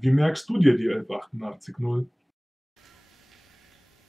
Wie merkst du dir die 1188-0?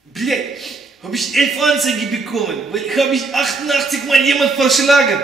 Blech, habe ich 11 Anzeige bekommen, weil habe ich 88 Mal jemand verschlagen.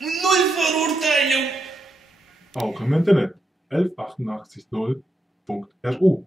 Null Verurteilung. Auch im Internet 11880.ru